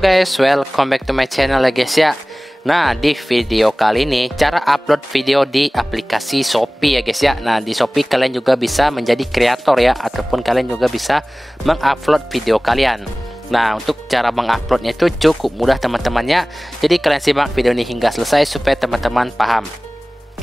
guys, welcome back to my channel ya guys ya. Nah di video kali ini cara upload video di aplikasi Shopee ya guys ya. Nah di Shopee kalian juga bisa menjadi kreator ya Ataupun kalian juga bisa mengupload video kalian. Nah untuk cara menguploadnya itu cukup mudah teman-temannya. Jadi kalian simak video ini hingga selesai supaya teman-teman paham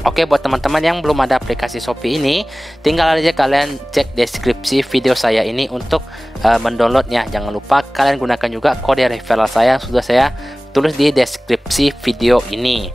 Oke buat teman-teman yang belum ada aplikasi Shopee ini tinggal aja kalian cek deskripsi video saya ini untuk uh, mendownloadnya. Jangan lupa kalian gunakan juga kode referral saya yang sudah saya tulis di deskripsi video ini.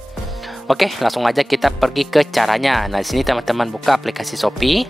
Oke langsung aja kita pergi ke caranya. Nah di sini teman-teman buka aplikasi Shopee.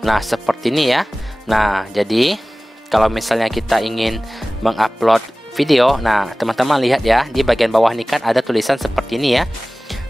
Nah seperti ini ya. Nah jadi kalau misalnya kita ingin mengupload video nah teman-teman lihat ya di bagian bawah ini kan ada tulisan seperti ini ya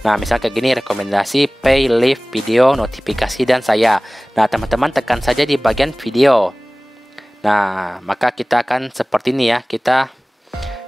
Nah, misal kayak gini rekomendasi pay live video notifikasi dan saya. Nah, teman-teman tekan saja di bagian video. Nah, maka kita akan seperti ini ya. Kita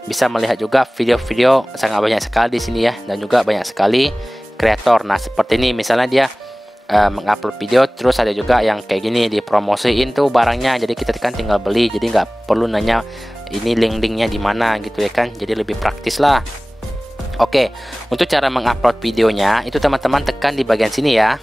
bisa melihat juga video-video sangat banyak sekali di sini ya dan juga banyak sekali kreator. Nah, seperti ini misalnya dia uh, mengupload video. Terus ada juga yang kayak gini dipromosiin tuh barangnya. Jadi kita tekan tinggal beli. Jadi nggak perlu nanya ini link-linknya di mana gitu ya kan. Jadi lebih praktis lah. Oke untuk cara mengupload videonya itu teman-teman tekan di bagian sini ya.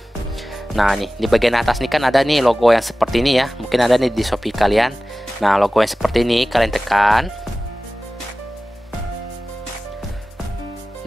Nah nih di bagian atas nih kan ada nih logo yang seperti ini ya. Mungkin ada nih di Shopee kalian. Nah logo yang seperti ini kalian tekan.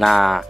Nah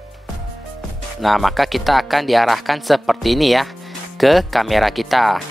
Nah maka kita akan diarahkan seperti ini ya ke kamera kita.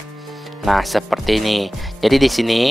Nah seperti ini. Jadi di sini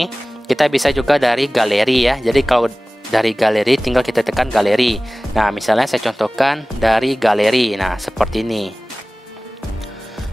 kita bisa juga dari galeri ya. Jadi kalau dari galeri tinggal kita tekan galeri. Nah misalnya saya contohkan dari galeri. Nah seperti ini.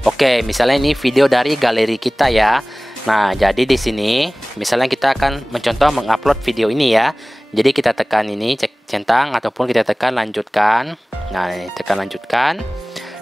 Oke misalnya ini video dari galeri kita ya. Nah jadi di sini misalnya kita akan mencontoh mengupload video ini ya. Jadi kita tekan ini cek centang ataupun kita tekan lanjutkan nah ini tekan lanjutkan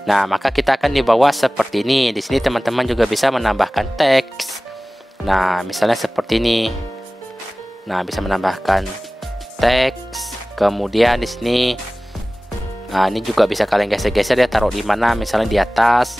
Nah maka kita akan dibawa seperti ini di sini teman-teman juga bisa menambahkan teks Nah, misalnya seperti ini. Nah, bisa menambahkan teks. Kemudian di sini Nah, ini juga bisa kalian geser-geser ya taruh di mana misalnya di atas.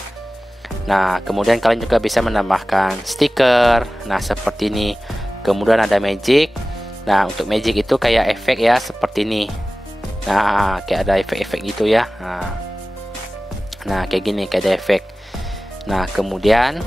Nah, kemudian kalian juga bisa menambahkan stiker. Nah, seperti ini. Kemudian ada magic. Nah, untuk magic itu kayak efek ya seperti ini. Nah, kayak ada efek-efek gitu ya. Nah, nah kayak gini kayak ada efek. Nah, kemudian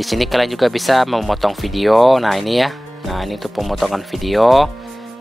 di sini kalian juga bisa memotong video. Nah ini ya. Nah ini untuk pemotongan video.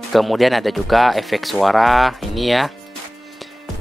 Kemudian ada juga efek suara ini ya.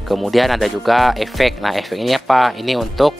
Kemudian ada juga efek. Nah efek ini apa? Ini untuk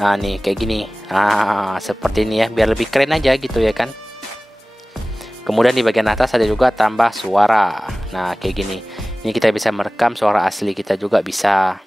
nah nih kayak gini. Nah seperti ini ya biar lebih keren aja gitu ya kan. Kemudian di bagian atas ada juga tambah suara. Nah kayak gini ini kita bisa merekam suara asli kita juga bisa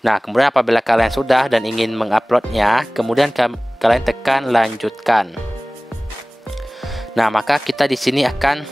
Nah, kemudian apabila kalian sudah dan ingin menguploadnya, kemudian kalian tekan lanjutkan. Nah, maka kita di sini akan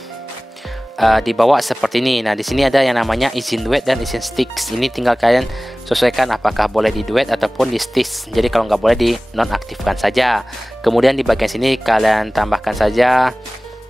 uh, dibawa seperti ini. Nah, di sini ada yang namanya izin duet dan izin sticks. Ini tinggal kalian sesuaikan apakah boleh di duet ataupun di sticks. Jadi kalau nggak boleh di nonaktifkan saja. Kemudian di bagian sini kalian tambahkan saja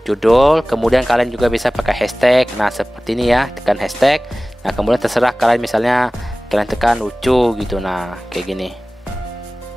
judul. Kemudian kalian juga bisa pakai hashtag. Nah, seperti ini ya, tekan hashtag. Nah, kemudian terserah kalian misalnya kalian tekan lucu gitu nah kayak gini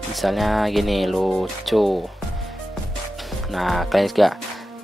misalnya gini lucu nah kalian juga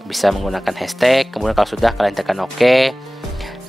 bisa menggunakan hashtag kemudian kalau sudah kalian tekan OK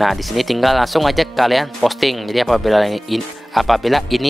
nah di sini tinggal langsung aja kalian posting jadi apabila ini apabila ini